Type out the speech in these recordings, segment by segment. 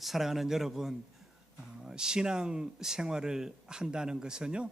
사랑하는 여러분, 어, 신앙 생활을 한다는 것은요,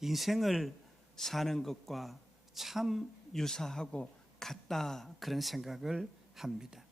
인생을 사는 것과 참 유사하고 같다 그런 생각을 합니다.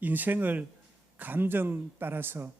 인생을 감정 따라서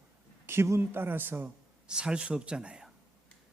기분 따라서 살 수 없잖아요.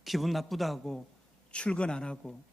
기분 나쁘다고 출근 안 하고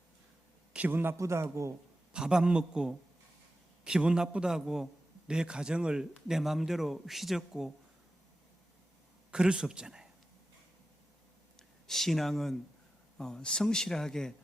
기분 나쁘다고 밥 안 먹고 기분 나쁘다고 내 가정을 내 마음대로 휘젓고 그럴 수 없잖아요. 신앙은 어, 성실하게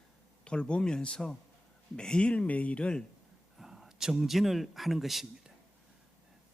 돌보면서 매일매일을 어, 정진을 하는 것입니다.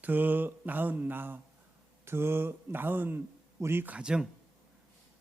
더 나은 나, 더 나은 우리 가정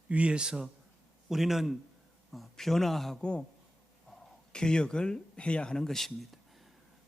위해서 우리는 어, 변화하고 개혁을 해야 하는 것입니다.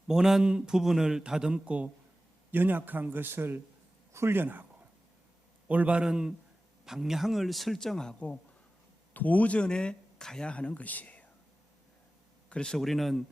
모난 부분을 다듬고 연약한 것을 훈련하고 올바른 방향을 설정하고 도전에 가야 하는 것이에요. 그래서 우리는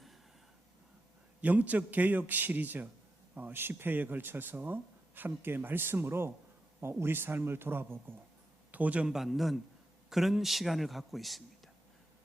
영적 개혁 시리즈 10회에 걸쳐서 함께 말씀으로 어, 우리 삶을 돌아보고 도전받는 그런 시간을 갖고 있습니다.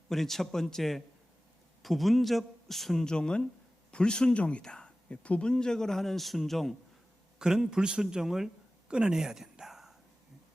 우리는 첫 번째 부분적 순종은 불순종이다. 부분적으로 하는 순종, 그런 불순종을 끊어내야 된다.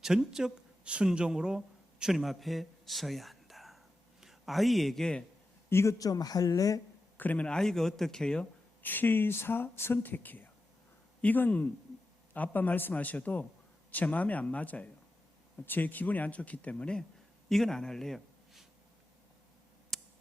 전적 순종으로 주님 앞에 서야 한다. 아이에게 이것 좀 할래? 그러면 아이가 어떻게 해요? 취사 선택해요. 이건 아빠 말씀하셔도 제 마음에 안 맞아요. 제 기분이 안 좋기 때문에 이건 안 할래요.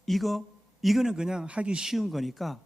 이거, 이거는 그냥 하기 쉬운 거니까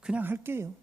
그냥 할게요.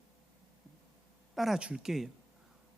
따라줄게요.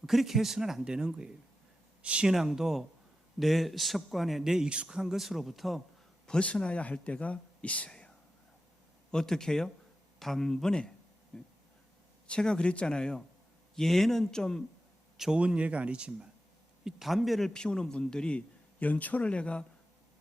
그렇게 해서는 안 되는 거예요. 신앙도 내 습관에, 내 익숙한 것으로부터 벗어나야 할 때가 있어요. 어떻게 해요? 단번에. 제가 그랬잖아요. 얘는 좀 좋은 예가 아니지만, 이 담배를 피우는 분들이 연초를 내가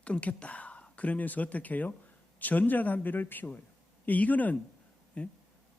끊겠다. 그러면서 어떻게 해요? 전자담배를 피워요. 이거는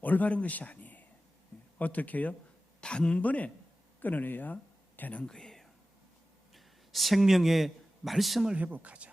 올바른 것이 아니에요. 어떻게 해요? 단번에 끊어내야 되는 거예요. 생명의 말씀을 회복하자.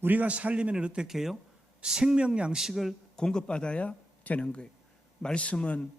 우리가 살리면 어떻게 해요? 생명 양식을 공급받아야 되는 거예요. 말씀은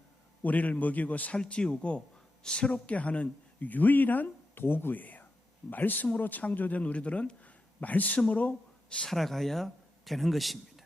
우리를 먹이고 살찌우고 새롭게 하는 유일한 도구예요. 말씀으로 창조된 우리들은 말씀으로 살아가야 되는 것입니다.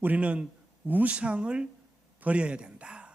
우리는 우상을 버려야 된다.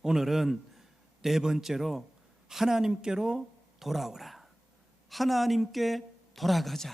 오늘은 네 번째로 하나님께로 돌아오라. 하나님께 돌아가자.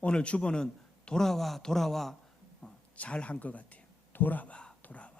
오늘 주보는 돌아와, 돌아와. 어, 잘한 것 같아요. 돌아와, 돌아와.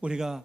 우리가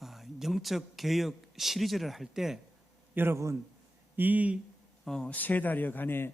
아, 영적 개혁 시리즈를 할 때 여러분 이세 어, 달여간에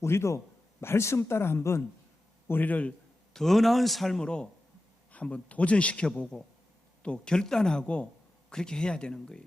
우리도 말씀 따라 한번 우리를 더 나은 삶으로 한번 도전시켜 보고 또 결단하고 그렇게 해야 되는 거예요.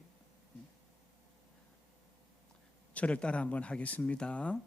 저를 따라 한번 하겠습니다.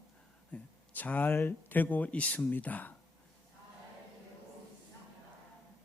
잘 되고 있습니다.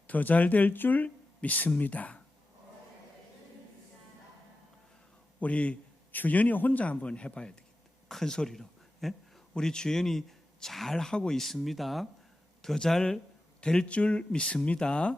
더 잘 될 줄 믿습니다. 우리 주연이 혼자 한번 해봐야 되겠다. 큰 소리로. 우리 주연이 잘 하고 있습니다. 더 잘 될 줄 믿습니다.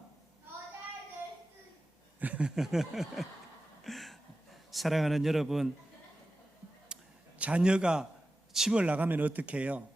사랑하는 여러분, 자녀가 집을 나가면 어떻게 해요?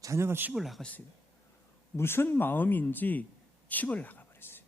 자녀가 집을 나갔어요. 무슨 마음인지 집을 나가버렸어요.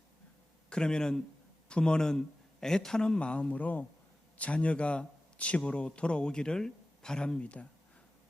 그러면은 부모는 애타는 마음으로 자녀가 집으로 돌아오기를 바랍니다.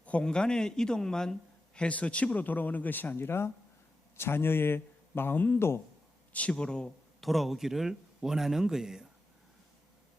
공간의 이동만 해서 집으로 돌아오는 것이 아니라 자녀의 마음도 집으로 돌아오기를 원하는 거예요.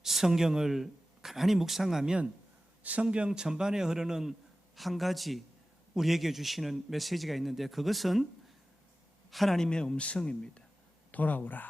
성경을 가만히 묵상하면 성경 전반에 흐르는 한 가지 우리에게 주시는 메시지가 있는데 그것은 하나님의 음성입니다. 돌아오라.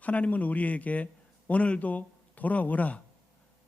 하나님은 우리에게 오늘도 돌아오라.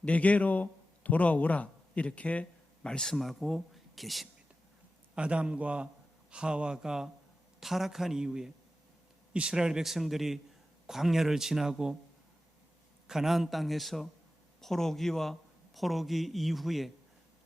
내게로 돌아오라. 이렇게 말씀하고 계십니다. 아담과 하와가 타락한 이후에 이스라엘 백성들이 광야를 지나고 가나안 땅에서 포로기와 포로기 이후에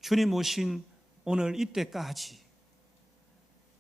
주님 오신 오늘 이때까지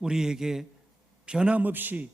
우리에게 변함없이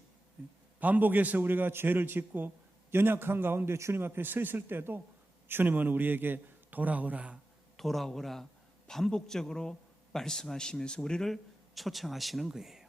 반복해서 우리가 죄를 짓고 연약한 가운데 주님 앞에 서 있을 때도 주님은 우리에게 돌아오라, 돌아오라 반복적으로 말씀하시면서 우리를 초청하시는 거예요.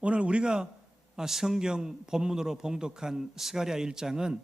오늘 우리가 성경 본문으로 봉독한 스가랴 1장은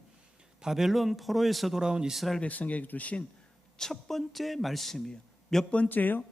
바벨론 포로에서 돌아온 이스라엘 백성에게 주신 첫 번째 말씀이에요. 몇 번째요?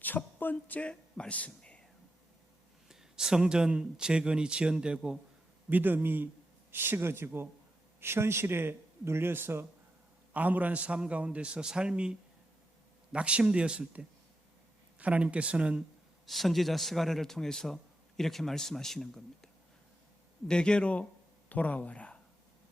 첫 번째 말씀이에요. 성전 재건이 지연되고 믿음이 식어지고 현실에 눌려서 암울한 삶 가운데서 삶이 낙심되었을 때 하나님께서는 선지자 스가랴를 통해서 이렇게 말씀하시는 겁니다. 내게로 돌아와라.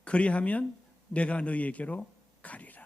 그리하면 내가 너희에게로 가리라.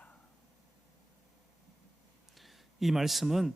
이 말씀은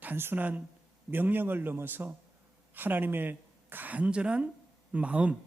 단순한 명령을 넘어서 하나님의 간절한 마음,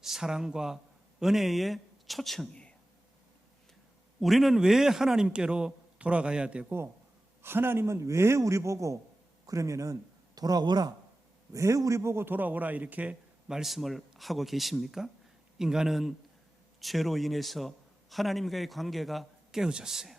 사랑과 은혜의 초청이에요. 우리는 왜 하나님께로 돌아가야 되고 하나님은 왜 우리 보고 그러면은 돌아오라. 왜 우리 보고 돌아오라 이렇게 말씀을 하고 계십니까? 인간은 죄로 인해서 하나님과의 관계가 깨어졌어요.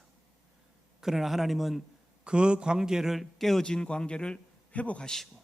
그러나 하나님은 그 관계를 깨어진 관계를 회복하시고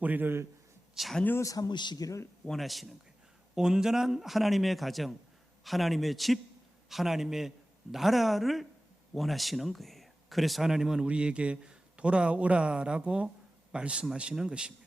우리를 자녀 삼으시기를 원하시는 거예요. 온전한 하나님의 가정, 하나님의 집, 하나님의 나라를 원하시는 거예요. 그래서 하나님은 우리에게 돌아오라라고 말씀하시는 것입니다.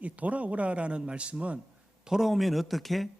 이 돌아오라라는 말씀은 돌아오면 어떻게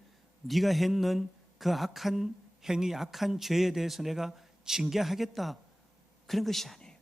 네가 했는 그 악한 행위, 악한 죄에 대해서 내가 징계하겠다 그런 것이 아니에요.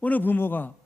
어느 부모가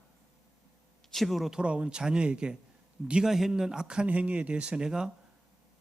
집으로 돌아온 자녀에게 네가 했는 악한 행위에 대해서 내가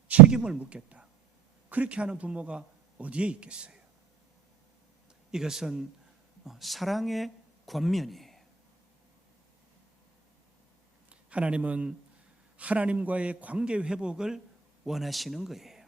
책임을 묻겠다. 그렇게 하는 부모가 어디에 있겠어요? 이것은 사랑의 권면이에요. 하나님은 하나님과의 관계 회복을 원하시는 거예요.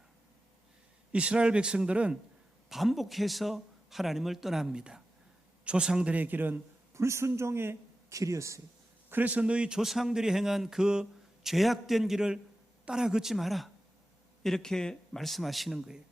이스라엘 백성들은 반복해서 하나님을 떠납니다. 조상들의 길은 불순종의 길이었어요. 그래서 너희 조상들이 행한 그 죄악된 길을 따라 걷지 마라. 이렇게 말씀하시는 거예요.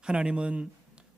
하나님은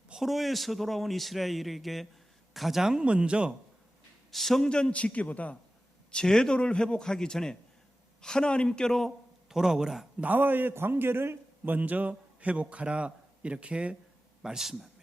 포로에서 돌아온 이스라엘에게 가장 먼저 성전 짓기보다 제도를 회복하기 전에 하나님께로 돌아오라. 나와의 관계를 먼저 회복하라. 이렇게 말씀합니다.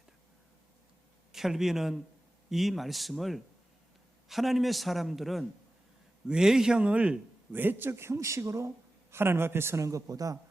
켈빈은 이 말씀을 하나님의 사람들은 외형을 외적 형식으로 하나님 앞에 서는 것보다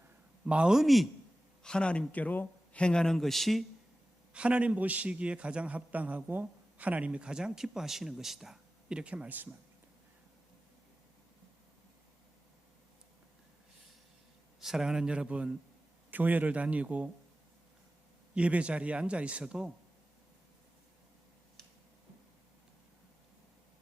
마음이 하나님께로 행하는 것이 하나님 보시기에 가장 합당하고 하나님이 가장 기뻐하시는 것이다. 이렇게 말씀합니다. 사랑하는 여러분, 교회를 다니고 예배 자리에 앉아 있어도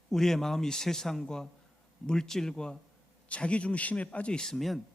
우리의 마음이 세상과 물질과 자기 중심에 빠져 있으면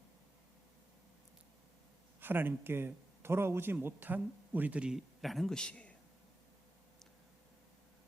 하나님께 돌아오지 못한 우리들이라는 것이에요.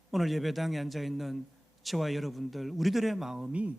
오늘 예배당에 앉아 있는 저와 여러분들, 우리들의 마음이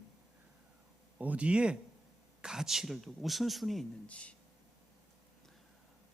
어디에 가치를 두고 우선순위에 있는지.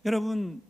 여러분,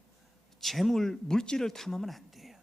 재물, 물질을 탐하면 안 돼요.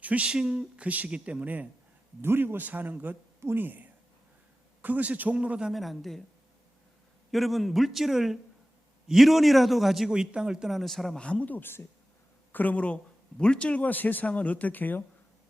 주신 것이기 때문에 누리고 사는 것 뿐이에요. 그것에 종로로 하면 안 돼요. 여러분, 물질을 1원이라도 가지고 이 땅을 떠나는 사람 아무도 없어요. 그러므로 물질과 세상은 어떻게 해요?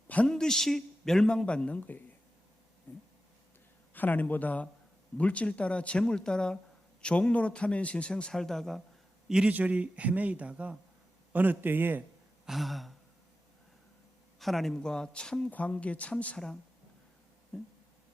반드시 멸망받는 거예요. 하나님보다 물질 따라 재물 따라 종로로 타면서 인생 살다가 이리저리 헤매이다가 어느 때에 아 하나님과 참 관계 참 사랑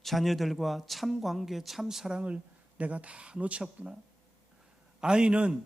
자녀들과 참 관계 참 사랑을 내가 다 놓쳤구나 아이는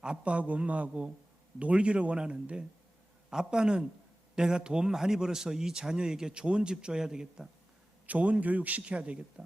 아빠하고 엄마하고 놀기를 원하는데 아빠는 내가 돈 많이 벌어서 이 자녀에게 좋은 집 줘야 되겠다. 좋은 교육 시켜야 되겠다.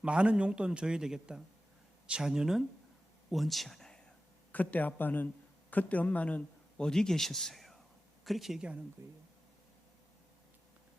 많은 용돈 줘야 되겠다. 자녀는 원치 않아요. 그때 아빠는, 그때 엄마는 어디 계셨어요? 그렇게 얘기하는 거예요.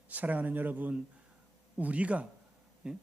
사랑하는 여러분, 우리가 예,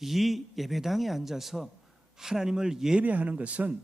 이 예배당에 앉아서 하나님을 예배하는 것은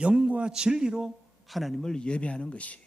영과 진리로 하나님을 예배하는 것이에요.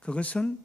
그것은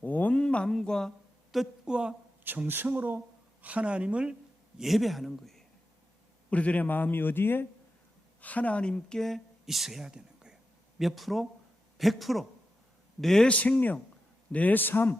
온 마음과 뜻과 정성으로 하나님을 예배하는 거예요. 우리들의 마음이 어디에 하나님께 있어야 되는 거예요. 몇 프로? 100%. 내 생명, 내 삶,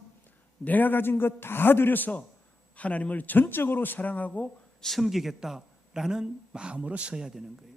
내가 가진 것 다 들여서 하나님을 전적으로 사랑하고 섬기겠다라는 마음으로 서야 되는 거예요.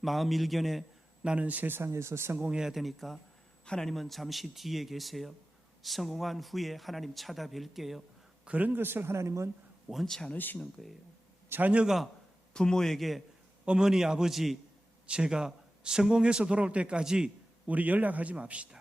마음 일견에 나는 세상에서 성공해야 되니까 하나님은 잠시 뒤에 계세요. 성공한 후에 하나님 찾아뵐게요. 그런 것을 하나님은 원치 않으시는 거예요. 자녀가 부모에게 어머니, 아버지, 제가 성공해서 돌아올 때까지 우리 연락하지 맙시다.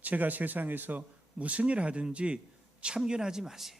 제가 세상에서 무슨 일 하든지 참견하지 마세요.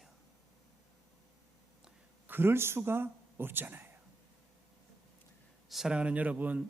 그럴 수가 없잖아요. 사랑하는 여러분,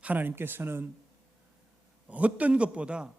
하나님께서는 어떤 것보다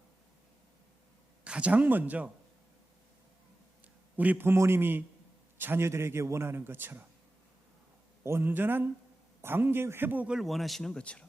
가장 먼저 우리 부모님이 자녀들에게 원하는 것처럼 온전한 관계 회복을 원하시는 것처럼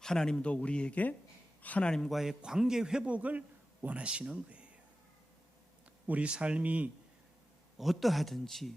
하나님도 우리에게 하나님과의 관계 회복을 원하시는 거예요. 우리 삶이 어떠하든지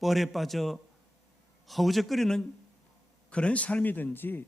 뻘에 빠져 허우적거리는 그런 삶이든지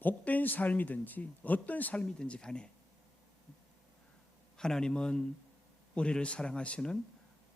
복된 삶이든지 어떤 삶이든지 간에 하나님은 우리를 사랑하시는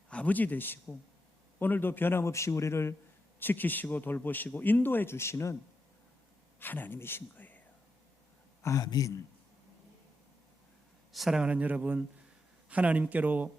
아버지 되시고 오늘도 변함없이 우리를 지키시고 돌보시고 인도해 주시는 하나님이신 거예요. 아멘. 사랑하는 여러분, 하나님께로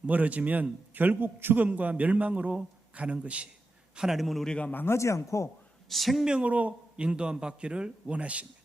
멀어지면 결국 죽음과 멸망으로 가는 것이 하나님은 우리가 망하지 않고 생명으로 인도함 받기를 원하십니다.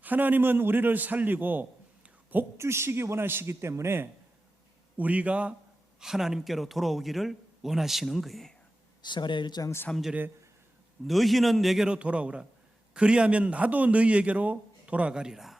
하나님은 우리를 살리고 복 주시기 원하시기 때문에 우리가 하나님께로 돌아오기를 원하시는 거예요. 스가랴 1장 3절에 너희는 내게로 돌아오라. 그리하면 나도 너희에게로 돌아가리라.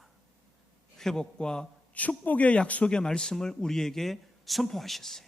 회복과 축복의 약속의 말씀을 우리에게 선포하셨어요.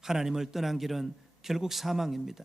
하나님을 떠난 길은 결국 사망입니다.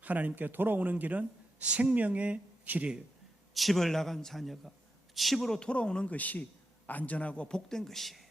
하나님께 돌아오는 길은 생명의 길이에요. 집을 나간 자녀가 집으로 돌아오는 것이 안전하고 복된 것이에요.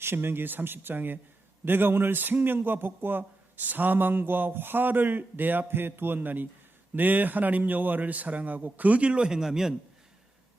신명기 30장에 내가 오늘 생명과 복과 사망과 화를 내 앞에 두었나니 내 하나님 여호와를 사랑하고 그 길로 행하면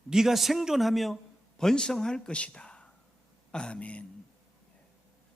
네가 생존하며 번성할 것이다. 아멘.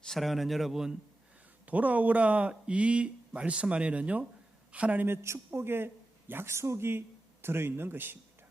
사랑하는 여러분, 돌아오라 이 말씀 안에는요, 하나님의 축복의 약속이 들어 있는 것입니다.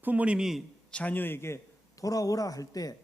부모님이 자녀에게 돌아오라 할 때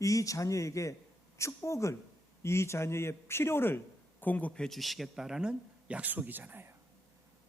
이 자녀에게 축복을, 이 자녀의 필요를 공급해 주시겠다라는 약속이잖아요.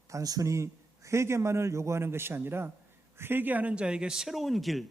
단순히 회개만을 요구하는 것이 아니라 회개하는 자에게 새로운 길,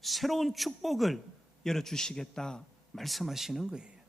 새로운 축복을 열어주시겠다 말씀하시는 거예요.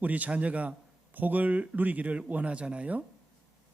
우리 자녀가 복을 누리기를 원하잖아요.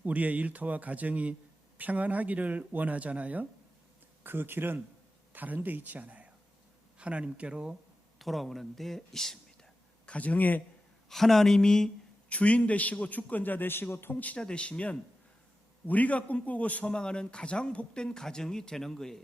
우리의 일터와 가정이 평안하기를 원하잖아요. 그 길은 다른 데 있지 않아요. 하나님께로 돌아오는 데 있습니다. 가정에 하나님이 주인 되시고 주권자 되시고 통치자 되시면 우리가 꿈꾸고 소망하는 가장 복된 가정이 되는 거예요.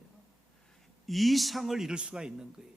이상을 이룰 수가 있는 거예요.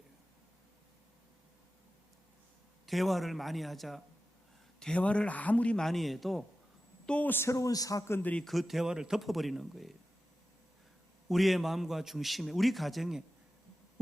대화를 많이 하자. 대화를 아무리 많이 해도 또 새로운 사건들이 그 대화를 덮어버리는 거예요. 우리의 마음과 중심에, 우리 가정에,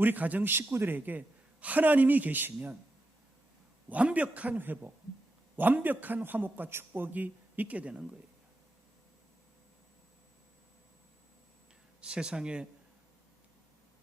우리 가정 식구들에게 하나님이 계시면 완벽한 회복, 완벽한 화목과 축복이 있게 되는 거예요. 세상에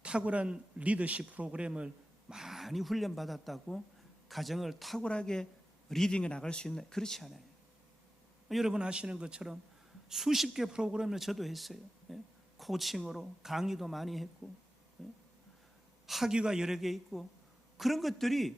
탁월한 리더십 프로그램을 많이 훈련받았다고 가정을 탁월하게 리딩해 나갈 수 있나? 그렇지 않아요. 여러분 아시는 것처럼 수십 개 프로그램을 저도 했어요. 예? 코칭으로 강의도 많이 했고 예? 학위가 여러 개 있고 그런 것들이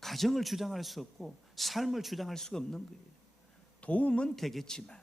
가정을 주장할 수 없고 삶을 주장할 수가 없는 거예요. 도움은 되겠지만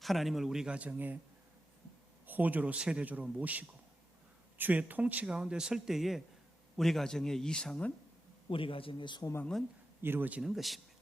하나님을 우리 가정에 호조로 세대조로 모시고 주의 통치 가운데 설 때에 우리 가정의 이상은 우리 가정의 소망은 이루어지는 것입니다.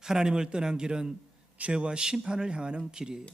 하나님을 떠난 길은 죄와 심판을 향하는 길이에요.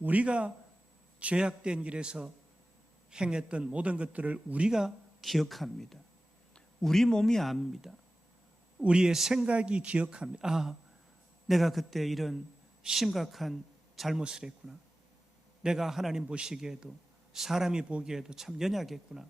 우리가 죄악된 길에서 행했던 모든 것들을 우리가 기억합니다. 우리 몸이 압니다. 우리의 생각이 기억합니다. 아, 내가 그때 이런 심각한 잘못을 했구나. 내가 하나님 보시기에도 사람이 보기에도 참 연약했구나.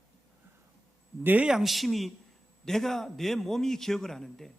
내 양심이 내가 내 몸이 기억을 하는데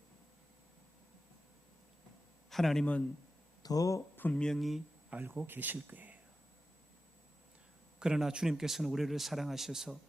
하나님은 더 분명히 알고 계실 거예요. 그러나 주님께서는 우리를 사랑하셔서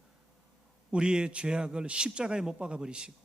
우리의 죄악을 십자가에 못 박아 버리시고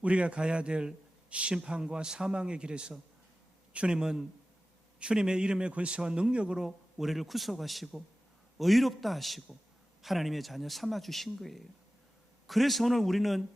우리가 가야 될 심판과 사망의 길에서 주님은 주님의 이름의 권세와 능력으로 우리를 구속하시고 의롭다 하시고 하나님의 자녀 삼아 주신 거예요. 그래서 오늘 우리는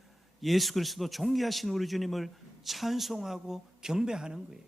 예수 그리스도 존귀하신 우리 주님을 찬송하고 경배하는 거예요.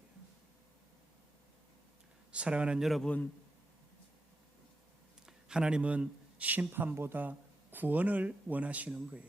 사랑하는 여러분, 하나님은 심판보다 구원을 원하시는 거예요.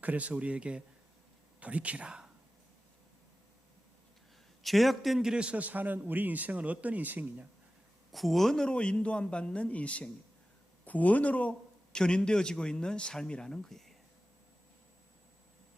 그래서 우리에게 돌이키라. 죄악된 길에서 사는 우리 인생은 어떤 인생이냐? 구원으로 인도함 받는 인생이에요. 구원으로 견인되어지고 있는 삶이라는 거예요.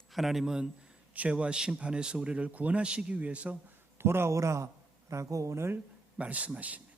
하나님은 죄와 심판에서 우리를 구원하시기 위해서 돌아오라라고 오늘 말씀하십니다.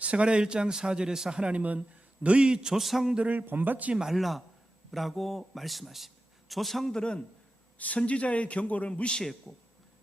세가랴 1장 4절에서 하나님은 너희 조상들을 본받지 말라라고 말씀하십니다. 조상들은 선지자의 경고를 무시했고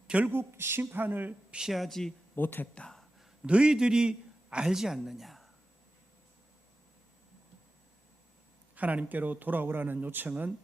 결국 심판을 피하지 못했다. 너희들이 알지 않느냐? 하나님께로 돌아오라는 요청은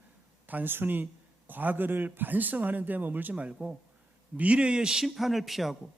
단순히 과거를 반성하는 데 머물지 말고 미래의 심판을 피하고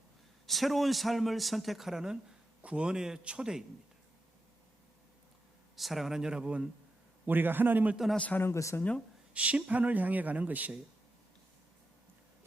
새로운 삶을 선택하라는 구원의 초대입니다. 사랑하는 여러분, 우리가 하나님을 떠나 사는 것은요, 심판을 향해 가는 것이에요.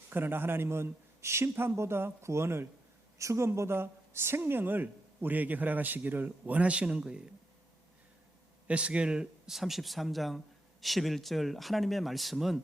그러나 하나님은 심판보다 구원을, 죽음보다 생명을 우리에게 허락하시기를 원하시는 거예요. 에스겔 33장 11절 하나님의 말씀은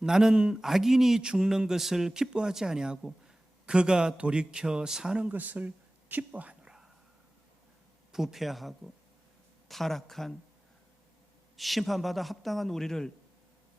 나는 악인이 죽는 것을 기뻐하지 아니하고 그가 돌이켜 사는 것을 기뻐하노라. 부패하고 타락한 심판받아 합당한 우리를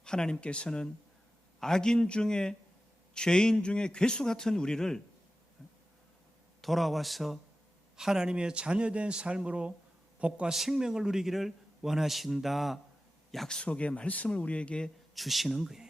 하나님께서는 악인 중에 죄인 중에 괴수 같은 우리를 돌아와서 하나님의 자녀된 삶으로 복과 생명을 누리기를 원하신다. 약속의 말씀을 우리에게 주시는 거예요.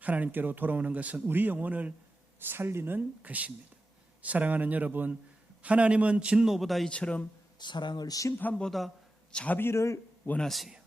하나님께로 돌아오는 것은 우리 영혼을 살리는 것입니다. 사랑하는 여러분, 하나님은 진노보다 이처럼 사랑을 심판보다 자비를 원하세요.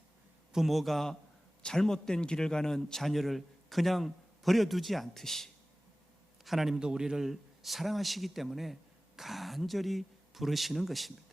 부모가 잘못된 길을 가는 자녀를 그냥 버려두지 않듯이 하나님도 우리를 사랑하시기 때문에 간절히 부르시는 것입니다.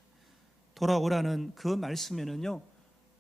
돌아오라는 그 말씀에는요,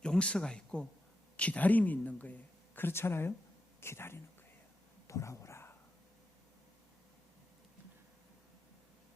용서가 있고 기다림이 있는 거예요. 그렇잖아요? 기다리는 거예요. 돌아오라.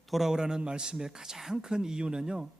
돌아오라는 말씀의 가장 큰 이유는요,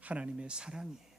하나님의 사랑이에요.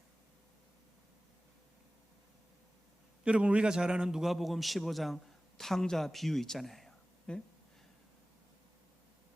여러분, 우리가 잘 아는 누가복음 15장 탕자 비유 있잖아요.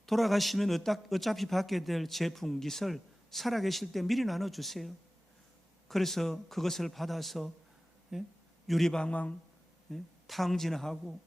돌아가시면 어차피 받게 될 제품깃을 살아계실 때 미리 나눠주세요. 그래서 그것을 받아서 예? 유리방황, 예? 탕진하고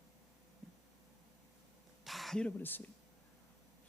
다 잃어버렸어요.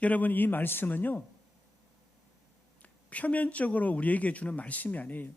여러분 이 말씀은요 표면적으로 우리에게 주는 말씀이 아니에요.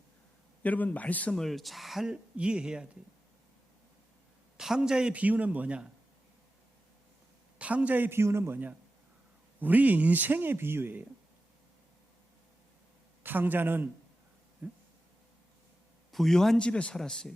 여러분 말씀을 잘 이해해야 돼요. 탕자의 비유는 뭐냐? 탕자의 비유는 뭐냐? 우리 인생의 비유예요. 탕자는 부유한 집에 살았어요.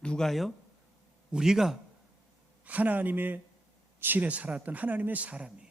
누가요? 우리가 하나님의 집에 살았던 하나님의 사람이에요.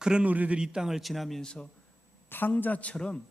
그런 우리들이 이 땅을 지나면서 탕자처럼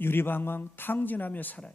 유리방황 탕진하며 살아요.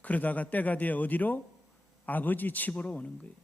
그러다가 때가 되어 어디로? 아버지 집으로 오는 거예요.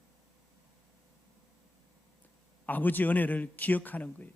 아버지 은혜를 기억하는 거예요.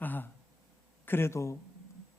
아, 그래도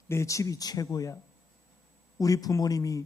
내 집이 최고야. 우리 부모님이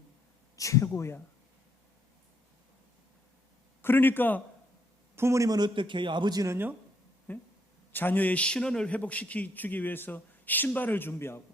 최고야. 그러니까 부모님은 어떻게 해요? 아버지는요? 예? 자녀의 신원을 회복시키기 위해서 신발을 준비하고,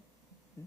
예?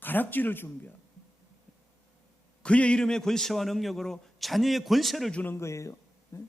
가락지를 준비하고, 그의 이름의 권세와 능력으로 자녀의 권세를 주는 거예요. 예?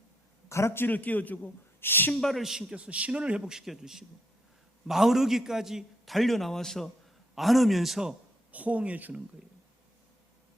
가락지를 끼워주고, 신발을 신겨서 신원을 회복시켜 주시고, 마을어기까지 달려 나와서 안으면서 호응해 주는 거예요.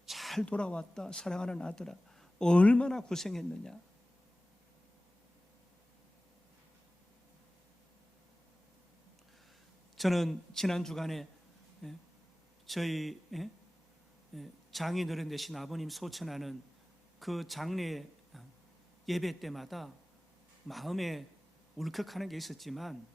잘 돌아왔다, 사랑하는 아들아. 얼마나 고생했느냐. 저는 지난 주간에 예, 저희 예, 예, 장인어른 되신 아버님 소천하는 그 장례 예배 때마다 마음에 울컥하는 게 있었지만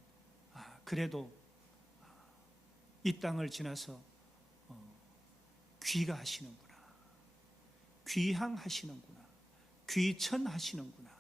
아, 그래도 이 땅을 지나서 어, 귀가하시는구나, 귀향하시는구나, 귀천하시는구나,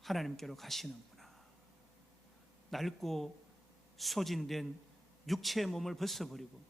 하나님께로 가시는구나. 낡고 소진된 육체의 몸을 벗어버리고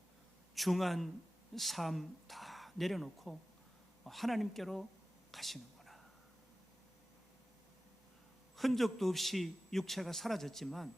중한 삶 다 내려놓고 하나님께로 가시는구나. 흔적도 없이 육체가 사라졌지만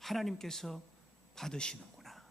하나님께서 받으시는구나.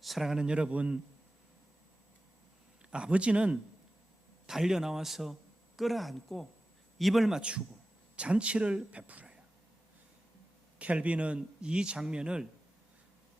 사랑하는 여러분, 아버지는 달려 나와서 끌어안고 입을 맞추고 잔치를 베풀어요. 켈빈은 이 장면을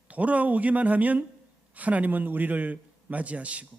돌아오기만 하면 하나님은 우리를 맞이하시고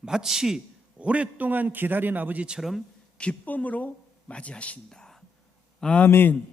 마치 오랫동안 기다린 아버지처럼 기쁨으로 맞이하신다. 아멘.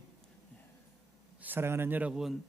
사랑하는 여러분,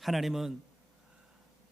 하나님은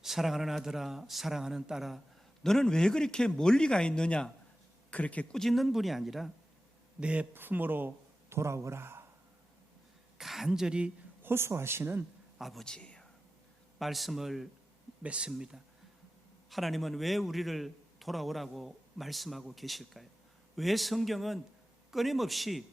사랑하는 아들아, 사랑하는 딸아, 너는 왜 그렇게 멀리 가 있느냐? 그렇게 꾸짖는 분이 아니라 내 품으로 돌아오라. 간절히 호소하시는 아버지예요. 말씀을 맺습니다. 하나님은 왜 우리를 돌아오라고 말씀하고 계실까요? 왜 성경은 끊임없이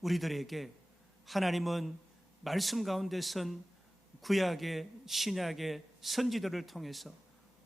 우리들에게 하나님은 말씀 가운데 선 구약의 신약의 선지들을 통해서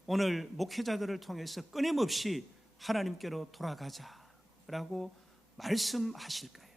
오늘 목회자들을 통해서 끊임없이 하나님께로 돌아가자라고 말씀하실까요?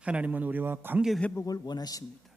하나님은 우리와 관계 회복을 원하십니다.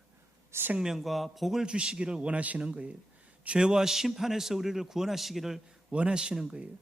생명과 복을 주시기를 원하시는 거예요. 죄와 심판에서 우리를 구원하시기를 원하시는 거예요.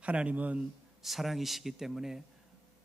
하나님은 사랑이시기 때문에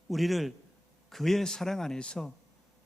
우리를 그의 사랑 안에서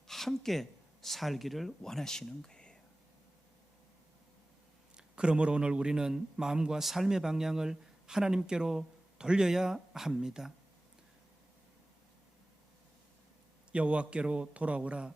함께 살기를 원하시는 거예요. 그러므로 오늘 우리는 마음과 삶의 방향을 하나님께로 돌려야 합니다. 여호와께로 돌아오라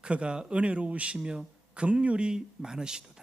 그가 은혜로우시며 긍휼이 많으시도다.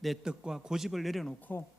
내 뜻과 고집을 내려놓고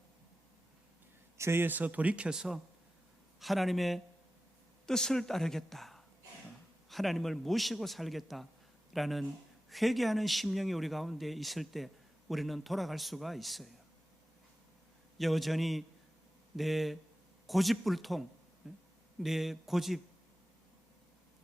죄에서 돌이켜서 하나님의 뜻을 따르겠다. 하나님을 모시고 살겠다라는 회개하는 심령이 우리 가운데 있을 때 우리는 돌아갈 수가 있어요. 여전히 내 고집불통, 내 고집,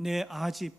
내 아집,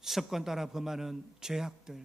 습관 따라 범하는 죄악들,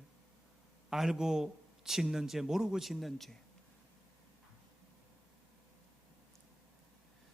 알고 짓는 죄, 모르고 짓는 죄.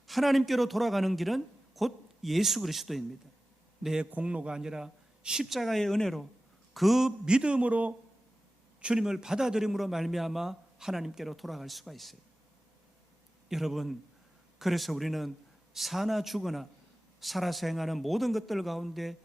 하나님께로 돌아가는 길은 곧 예수 그리스도입니다. 내 공로가 아니라 십자가의 은혜로 그 믿음으로 주님을 받아들임으로 말미암아 하나님께로 돌아갈 수가 있어요. 여러분, 그래서 우리는 사나 죽거나 살아서 행하는 모든 것들 가운데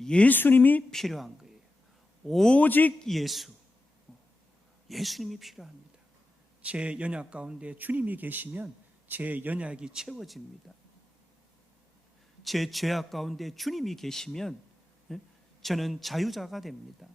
예수님이 필요한 거예요. 오직 예수. 예수님이 필요합니다. 제 연약 가운데 주님이 계시면 제 연약이 채워집니다. 제 죄악 가운데 주님이 계시면 예, 저는 자유자가 됩니다.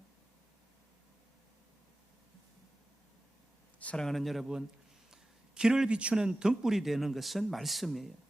사랑하는 여러분, 길을 비추는 등불이 되는 것은 말씀이에요.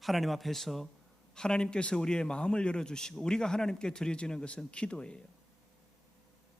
하나님 앞에서 하나님께서 우리의 마음을 열어주시고 우리가 하나님께 드려지는 것은 기도예요.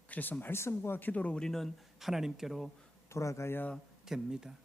그래서 말씀과 기도로 우리는 하나님께로 돌아가야 됩니다.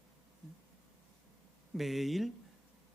매일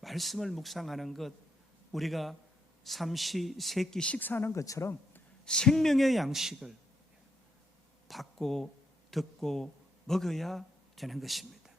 말씀을 묵상하는 것, 우리가 삼시 세끼 식사하는 것처럼 생명의 양식을 받고 듣고 먹어야 되는 것입니다.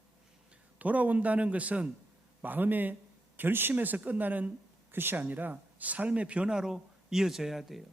돌아온다는 것은 마음의 결심에서 끝나는 것이 아니라 삶의 변화로 이어져야 돼요.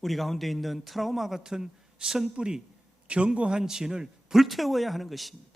우리 가운데 있는 트라우마 같은 선뿌리, 견고한 진을 불태워야 하는 것입니다.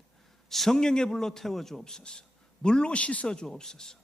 성령의 불로 태워 주옵소서. 물로 씻어 주옵소서.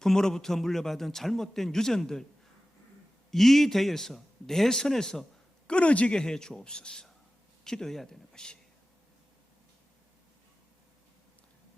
부모로부터 물려받은 잘못된 유전들 이 대에서 내 선에서 끊어지게 해 주옵소서. 기도해야 되는 것이에요.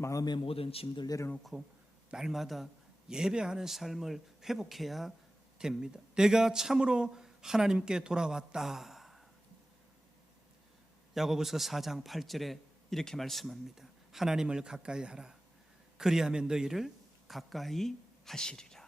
마음의 모든 짐들 내려놓고 날마다 예배하는 삶을 회복해야 됩니다. 내가 참으로 하나님께 돌아왔다. 야고보서 4장 8절에 이렇게 말씀합니다. 하나님을 가까이 하라. 그리하면 너희를 가까이 하시리라.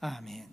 아멘.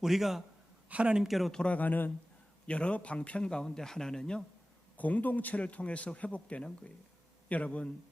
우리가 하나님께로 돌아가는 여러 방편 가운데 하나는요, 공동체를 통해서 회복되는 거예요. 여러분,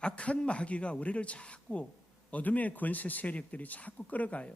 악한 마귀가 우리를 자꾸 어둠의 권세 세력들이 자꾸 끌어가요.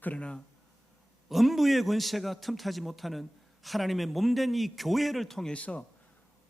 그러나 음부의 권세가 틈타지 못하는 하나님의 몸된 이 교회를 통해서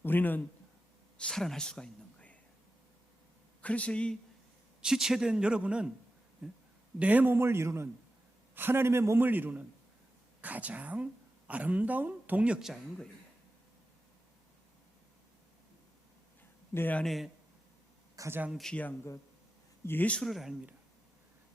우리는 살아날 수가 있는 거예요. 그래서 이 지체된 여러분은 내 몸을 이루는 하나님의 몸을 이루는 가장 아름다운 동력자인 거예요. 내 안에 가장 귀한 것 예수를 알미라.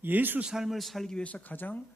예수 삶을 살기 위해서 가장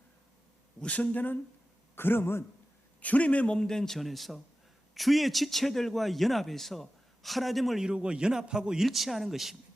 우선되는 걸음은 주님의 몸된 전에서 주의 지체들과 연합해서 하나님을 이루고 연합하고 일치하는 것입니다.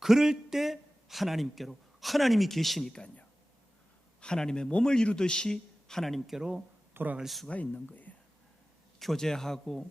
그럴 때 하나님께로 하나님이 계시니까요. 하나님의 몸을 이루듯이 하나님께로 돌아갈 수가 있는 거예요. 교제하고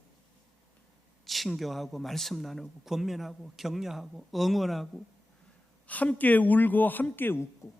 친교하고 말씀 나누고 권면하고 격려하고 응원하고 함께 울고 함께 웃고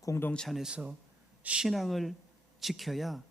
공동체 안에서 신앙을 지켜야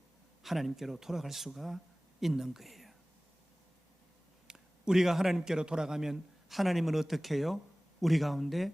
하나님께로 돌아갈 수가 있는 거예요. 우리가 하나님께로 돌아가면 하나님은 어떻게 해요? 우리 가운데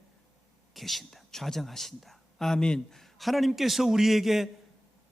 계신다. 좌정하신다. 아멘. 하나님께서 우리에게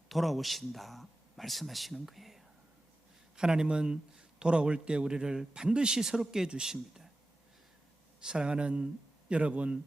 돌아오신다. 말씀하시는 거예요. 하나님은 돌아올 때 우리를 반드시 새롭게 해주십니다. 사랑하는 여러분,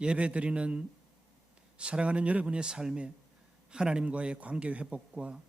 예배 드리는 사랑하는 여러분의 삶에 하나님과의 관계 회복과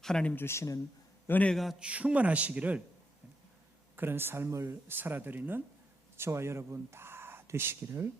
하나님 주시는 은혜가 충만하시기를 그런 삶을 살아드리는 저와 여러분 다 되시기를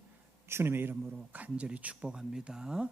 주님의 이름으로 간절히 축복합니다.